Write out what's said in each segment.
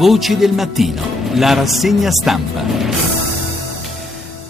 Voci del mattino, la rassegna stampa.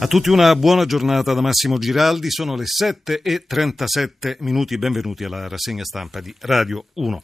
A tutti una buona giornata da Massimo Giraldi, sono le 7 e 37 minuti, benvenuti alla rassegna stampa di Radio 1.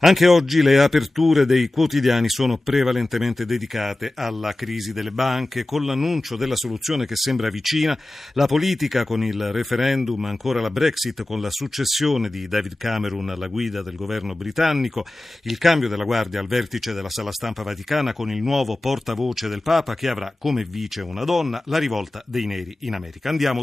Anche oggi le aperture dei quotidiani sono prevalentemente dedicate alla crisi delle banche, con l'annuncio della soluzione che sembra vicina, la politica con il referendum, ancora la Brexit con la successione di David Cameron alla guida del governo britannico, il cambio della guardia al vertice della sala stampa vaticana con il nuovo portavoce del Papa che avrà come vice una donna, la rivolta rivolta dei neri in America. Andiamo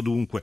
dunque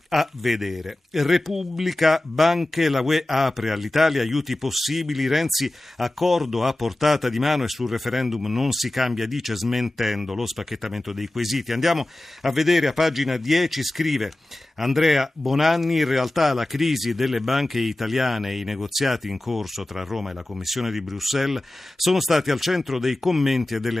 a vedere. Repubblica, banche, la UE apre all'Italia aiuti possibili, Renzi accordo a portata di mano e sul referendum non si cambia, dice smentendo lo spacchettamento dei quesiti. Andiamo a vedere a pagina 10, scrive Andrea Bonanni, in realtà la crisi delle banche italiane e i negoziati in corso tra Roma e la Commissione di Bruxelles sono stati al centro dei commenti e delle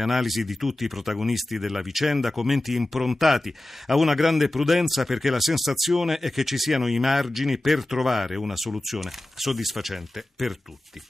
analisi di tutti i protagonisti della vicenda, commenti improntati avanti a una grande prudenza perché la sensazione è che ci siano i margini per trovare una soluzione soddisfacente per tutti.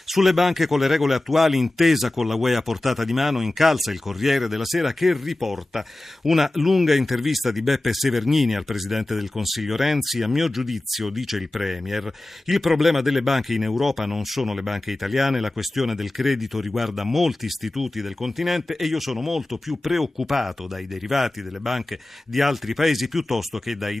Sulle banche con le regole attuali, intesa con la UE a portata di mano, incalza il Corriere della Sera che riporta una lunga intervista di Beppe Severnini al Presidente del Consiglio Renzi. A mio giudizio, dice il Premier, il problema delle banche in Europa non sono le banche italiane, la questione del credito riguarda molti istituti del continente e io sono molto più preoccupato dai derivati delle banche di altri paesi piuttosto che dai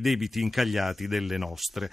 debiti incagliati delle nostre.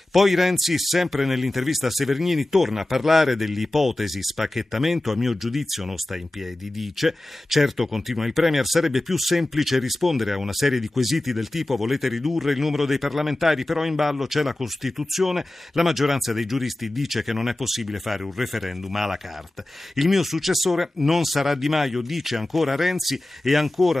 Poi Renzi, sempre nell'intervista a Severnini, torna a parlare dell'ipotesi spacchettamento, a mio giudizio non sta in piedi, dice. Certo, continua il Premier, sarebbe più semplice rispondere a una serie di quesiti del tipo volete ridurre il numero dei parlamentari, però in ballo c'è la Costituzione, la maggioranza dei giuristi dice che non è possibile fare un referendum alla carta. Il mio successore non sarà Di Maio, dice ancora Renzi, e ancora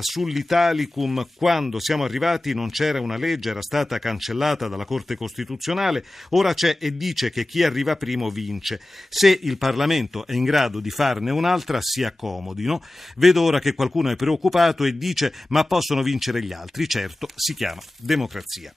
sull'Italicum, quando siamo arrivati non c'era una legge, era stata cancellata dalla Corte Costituzionale, elettorale, ora c'è e dice che chi arriva primo vince. Se il Parlamento è in grado di farne un'altra, si accomodino. Vedo ora che qualcuno è preoccupato e dice ma possono vincere gli altri. Certo, si chiama democrazia.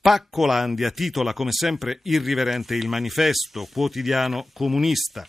Paccolandia titola come sempre irriverente il manifesto quotidiano comunista.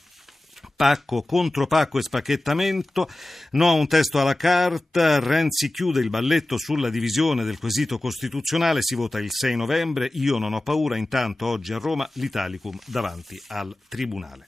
Pacco contro pacco e spacchettamento, no a un testo alla carta, Renzi chiude il balletto sulla divisione del quesito costituzionale, si vota il 6 novembre, io non ho paura, intanto oggi a Roma l'Italicum davanti al Tribunale.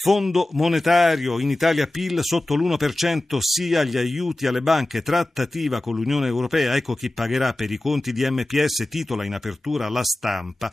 Fondo monetario in Italia PIL sotto l'1% sia gli aiuti alle banche, trattativa con l'Unione Europea, ecco chi pagherà per i conti di MPS, titola in apertura la stampa,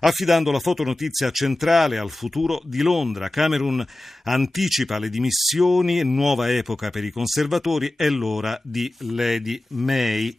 affidando la fotonotizia centrale al futuro di Londra. Camerun anticipa le dimissioni, nuova epoca per i conservatori, è l'ora di Lady May.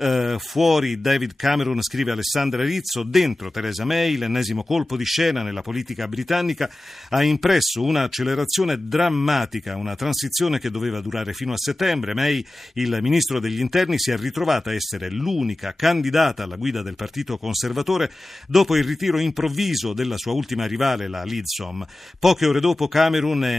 Uh, fuori David Cameron, scrive Alessandra Rizzo, dentro Theresa May, l'ennesimo colpo di scena nella politica britannica ha impresso un'accelerazione drammatica, una transizione che doveva durare fino a settembre. May, il ministro degli interni, si è ritrovata a essere l'unica candidata alla guida del partito conservatore dopo il ritiro improvviso della sua ultima rivale, la Lidsom. Poche ore dopo Cameron è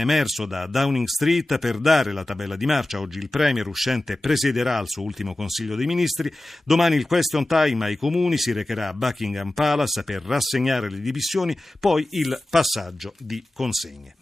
emerso da Downing Street per dare la tabella di marcia. Oggi il premier uscente presiederà il suo ultimo Consiglio dei Ministri Domani il question time ai comuni si recherà a Buckingham Palace per rassegnare le dimissioni, poi il passaggio di consegne.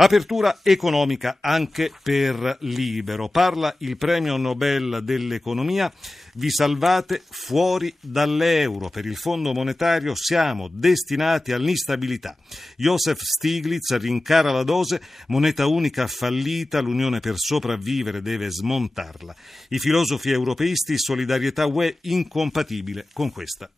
Apertura economica anche per Libero. Parla il premio Nobel dell'economia. Vi salvate fuori dall'euro. Per il Fondo monetario siamo destinati all'instabilità. Joseph Stiglitz rincara la dose. Moneta unica fallita. L'Unione per sopravvivere deve smontarla. I filosofi europeisti solidarietà UE incompatibile con questa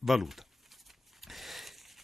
valuta.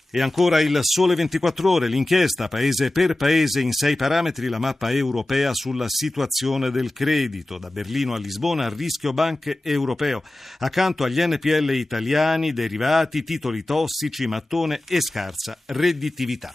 E ancora il Sole 24 Ore, l'inchiesta paese per paese in sei parametri, la mappa europea sulla situazione del credito, da Berlino a Lisbona, a rischio banche europeo, accanto agli NPL italiani, derivati, titoli tossici, mattone e scarsa redditività.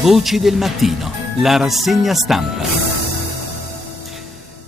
Voci del mattino, la rassegna stampa.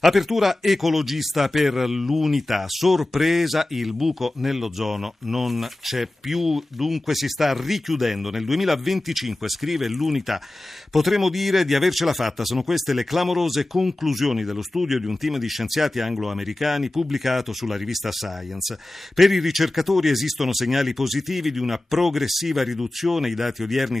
Apertura ecologista per l'unità. Sorpresa, il buco nell'ozono non c'è più, dunque si sta richiudendo. Nel 2025, scrive l'unità, potremo dire di avercela fatta. Sono queste le clamorose conclusioni dello studio di un team di scienziati anglo-americani pubblicato sulla rivista Science. Per i ricercatori esistono segnali positivi di una progressiva riduzione. I dati odierni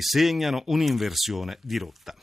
segnano un'inversione di rotta.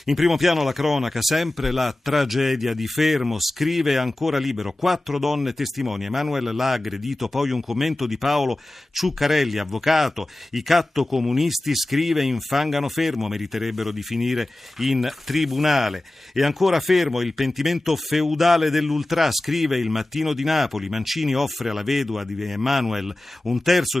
In primo piano la cronaca, sempre la tragedia di Fermo, scrive ancora libero, quattro donne testimoni, Emanuele l'ha aggredito, poi un commento di Paolo Ciuccarelli, avvocato, i catto comunisti scrive infangano Fermo, meriterebbero di finire in tribunale. E ancora Fermo, il pentimento feudale dell'Ultra, scrive il mattino di Napoli, Mancini offre alla vedova di Emanuele un terzo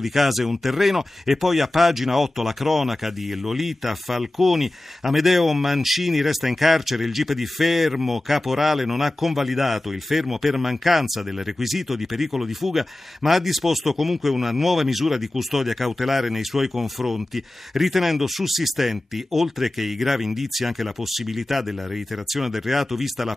di casa e un terreno. E poi a pagina 8 la cronaca di Lolita Falconi, Amedeo Mancini resta in carcere, il GIP di fermo caporale non ha convalidato il fermo per mancanza del requisito di pericolo di fuga, ma ha disposto comunque una nuova misura di custodia cautelare nei suoi confronti, ritenendo sussistenti, oltre che i gravi indizi, anche la possibilità della reiterazione del reato, vista la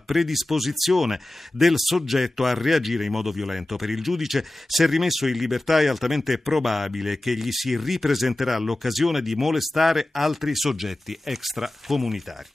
predisposizione del soggetto a reagire in modo violento. Per il giudice, se rimesso in libertà, è altamente probabile che gli si ripresenterà l'occasione di molestare altri soggetti extracomunitari.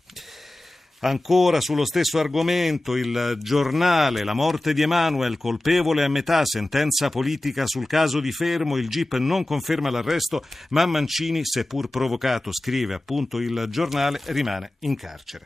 Ancora sullo stesso argomento, il giornale, la morte di Emanuel, colpevole a metà, sentenza politica sul caso di Fermo, il GIP non conferma l'arresto, ma Mancini, seppur provocato, scrive appunto il giornale, rimane in carcere.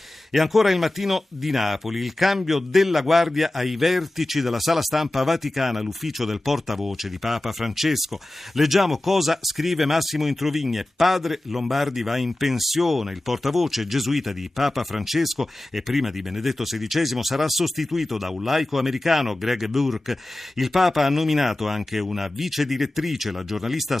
E ancora il mattino di Napoli, il cambio della guardia ai vertici della sala stampa vaticana, l'ufficio del portavoce di Papa Francesco. Leggiamo cosa scrive Massimo Introvigne. Padre Lombardi va in pensione. Il portavoce gesuita di Papa Francesco e prima di Benedetto XVI sarà sostituito da un laico americano, Greg Burke. Il Papa ha nominato anche una vice direttrice, la giornalista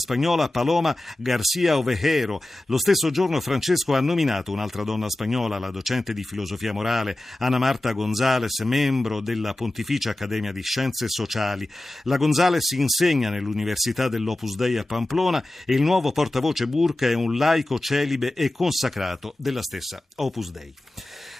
spagnola Paloma Garcia Ovejero. Lo stesso giorno Francesco ha nominato un'altra donna spagnola, la docente di filosofia morale, Ana Marta Gonzales, membro della Pontificia Accademia di Scienze Sociali. La Gonzales insegna nell'Università dell'Opus Dei a Pamplona e il nuovo portavoce Burke è un laico celibe e consacrato della stessa Opus Dei.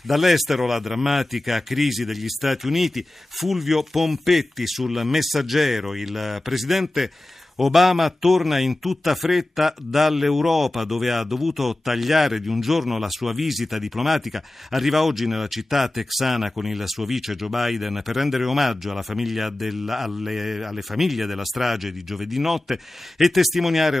Dall'estero la drammatica crisi degli Stati Uniti, Fulvio Pompetti sul messaggero, il presidente Obama torna in tutta fretta dall'Europa dove ha dovuto tagliare di un giorno la sua visita diplomatica. Arriva oggi nella città texana con il suo vice Joe Biden per rendere omaggio famiglia del, alle, alle famiglie della strage di giovedì notte e testimoniare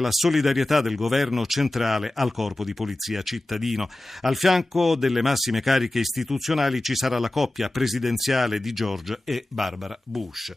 la solidarietà del governo centrale al corpo di polizia cittadino. Al fianco delle massime cariche istituzionali ci sarà la coppia presidenziale di George e Barbara Bush.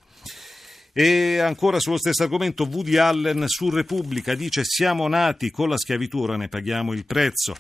E ancora sullo stesso argomento, Woody Allen su Repubblica dice siamo nati con la schiavitù, ora ne paghiamo il prezzo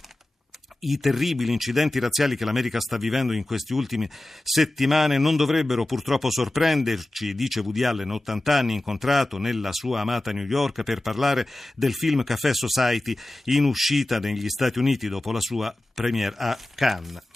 i terribili incidenti razziali che l'America sta vivendo in queste ultime settimane non dovrebbero purtroppo sorprenderci, dice Woody Allen, 80 anni, incontrato nella sua amata New York per parlare del film Café Society in uscita negli Stati Uniti dopo la sua premiere a Cannes.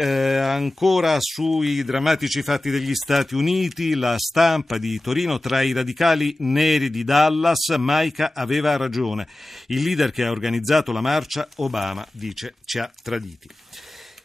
Eh, ancora sui drammatici fatti degli Stati Uniti, la stampa di Torino tra i radicali neri di Dallas, Maica aveva ragione. Il leader che ha organizzato la marcia, Obama, dice ci ha traditi.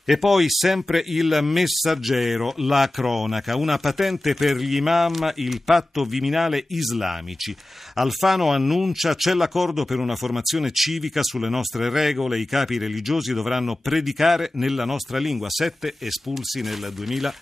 E poi sempre il messaggero, la cronaca, una patente per gli imam, il patto viminale islamici. Alfano annuncia c'è l'accordo per una formazione civica sulle nostre regole, i capi religiosi dovranno predicare nella nostra lingua, sette espulsi nel 2000.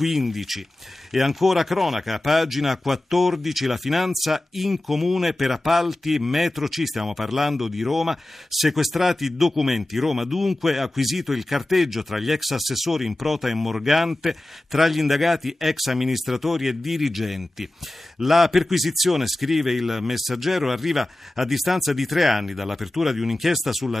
15. E ancora cronaca, pagina 14, la finanza in comune per appalti metro C, stiamo parlando di Roma, sequestrati documenti. Roma dunque ha acquisito il carteggio tra gli ex assessori in Prota e Morgante, tra gli indagati ex amministratori e dirigenti. La perquisizione, scrive il messaggero, arriva a distanza di tre anni dall'apertura di un'inchiesta sulla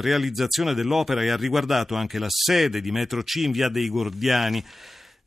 realizzazione dell'opera e ha riguardato anche la sede di metro C in via dei Gordiani.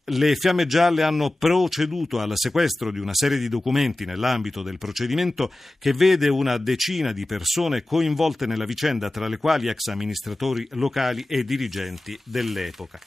Le Fiamme Gialle hanno proceduto al sequestro di una serie di documenti nell'ambito del procedimento che vede una decina di persone coinvolte nella vicenda, tra le quali ex amministratori locali e dirigenti dell'epoca.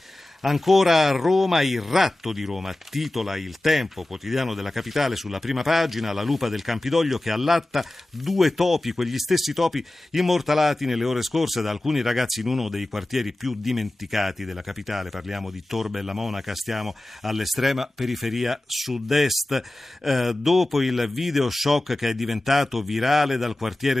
Ancora a Roma, il ratto di Roma, titola Il Tempo, quotidiano della capitale, sulla prima pagina, la lupa del Campidoglio che allatta due topi, quegli stessi topi immortalati nelle ore scorse da alcuni ragazzi in uno dei quartieri più dimenticati della capitale. Parliamo di Tor Bella Monaca, stiamo all'estrema periferia sud-est. Eh, dopo il video shock che è diventato virale dal quartiere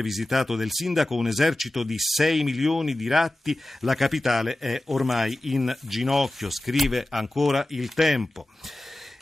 visitato del sindaco, un esercito di 6 milioni di ratti, la capitale è ormai in ginocchio ginocchio, scrive ancora il tempo.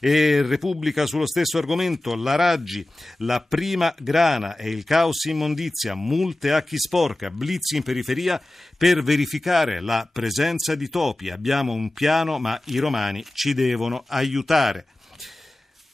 E Repubblica sullo stesso argomento, la Raggi, la prima grana e il caos immondizia, multe a chi sporca, blitz in periferia per verificare la presenza di topi. Abbiamo un piano, ma i romani ci devono aiutare.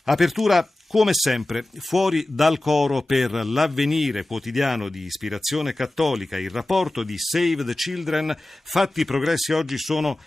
Apertura come sempre, fuori dal coro per l'avvenire quotidiano di ispirazione cattolica, il rapporto di Save the Children, fatti progressi oggi sono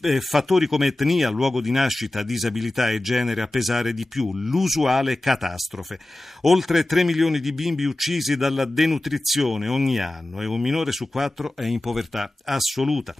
eh, fattori come etnia, luogo di nascita, disabilità e genere a pesare di più, l'usuale catastrofe. Oltre 3 milioni di bimbi uccisi dalla denutrizione ogni anno e un minore su quattro è in povertà assoluta.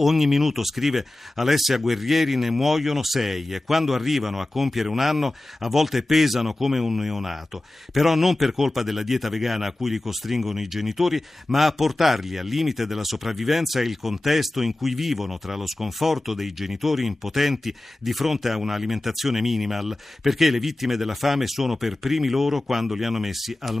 Ogni minuto, scrive Alessia Guerrieri, ne muoiono sei e quando arrivano a compiere un anno a volte pesano come un neonato, però non per colpa della dieta vegana a cui li costringono i genitori, ma a portarli al limite della sopravvivenza e il contesto in cui vivono tra lo sconforto dei genitori impotenti di fronte a un'alimentazione minimal, perché le vittime della fame sono per primi loro quando li hanno messi al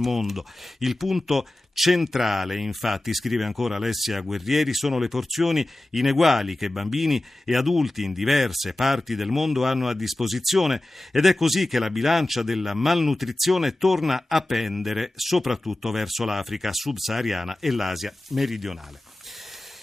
mondo. Il punto Centrale, infatti, scrive ancora Alessia Guerrieri, sono le porzioni ineguali che bambini e adulti in diverse parti del mondo hanno a disposizione ed è così che la bilancia della malnutrizione torna a pendere soprattutto verso l'Africa subsahariana e l'Asia meridionale.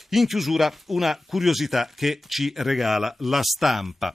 In chiusura una curiosità che ci regala la stampa.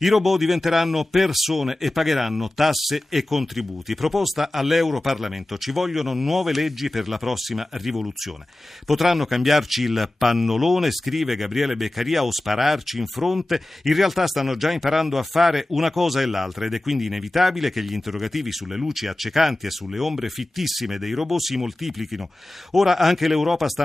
I robot diventeranno persone e pagheranno tasse e contributi. Proposta all'Europarlamento. Ci vogliono nuove leggi per la prossima rivoluzione. Potranno cambiarci il pannolone, scrive Gabriele Beccaria, o spararci in fronte. In realtà stanno già imparando a fare una cosa e l'altra ed è quindi inevitabile che gli interrogativi sulle luci accecanti e sulle ombre fittissime dei robot si moltiplichino. Ora anche l'Europa sta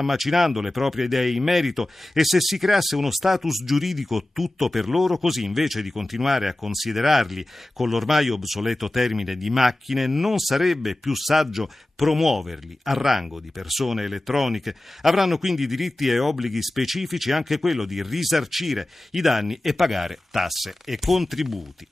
macinando le proprie idee in merito e se si creasse uno status giuridico tutto per loro, così invece di continuare a considerarli con l'ormai obsoleto termine di macchine, non sarebbe più saggio promuoverli a rango di persone elettroniche. Avranno quindi diritti e obblighi specifici, anche quello di risarcire i danni e pagare tasse e contributi.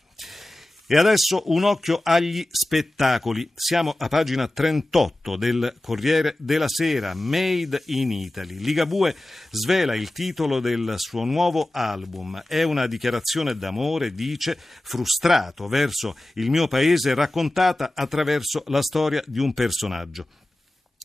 E adesso un occhio agli spettacoli. Siamo a pagina 38 del Corriere della Sera, Made in Italy. Ligabue svela il titolo del suo nuovo album. È una dichiarazione d'amore, dice, frustrato verso il mio paese raccontata attraverso la storia di un personaggio.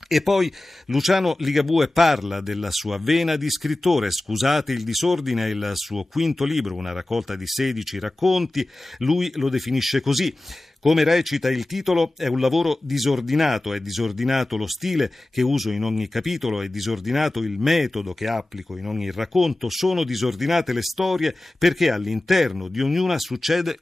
E poi Luciano Ligabue parla della sua vena di scrittore, scusate il disordine, il suo quinto libro, una raccolta di 16 racconti, lui lo definisce così. Come recita il titolo, è un lavoro disordinato, è disordinato lo stile che uso in ogni capitolo, è disordinato il metodo che applico in ogni racconto, sono disordinate le storie perché all'interno di ognuna succede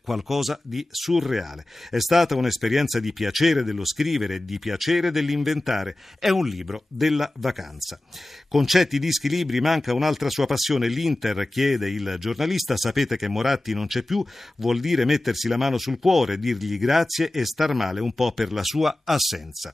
qualcosa di surreale. È stata un'esperienza di piacere dello scrivere di piacere dell'inventare, è un libro della vacanza. Concetti, dischi, libri, manca un'altra sua passione, l'Inter, chiede il giornalista, sapete che Moratti non c'è più, vuol dire mettersi la mano sul cuore, dirgli grazie e star male un po' per la sua assenza.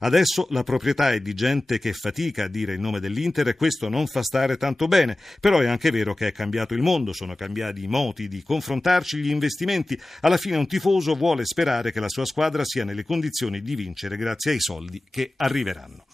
Adesso la proprietà è di gente che fatica a dire il nome dell'Inter e questo non fa stare tanto bene, però è anche vero che è cambiato il mondo, sono cambiati i modi di confrontarci, gli investimenti. Alla fine un tifoso vuole sperare che la sua squadra sia nelle condizioni di vincere grazie ai soldi che arriveranno.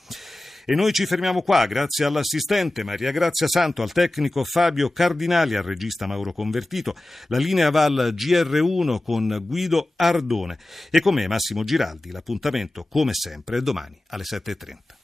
E noi ci fermiamo qua, grazie all'assistente Maria Grazia Santo, al tecnico Fabio Cardinali, al regista Mauro Convertito. La linea va al GR1 con Guido Ardone. E con me Massimo Giraldi. L'appuntamento, come sempre, è domani alle 7.30.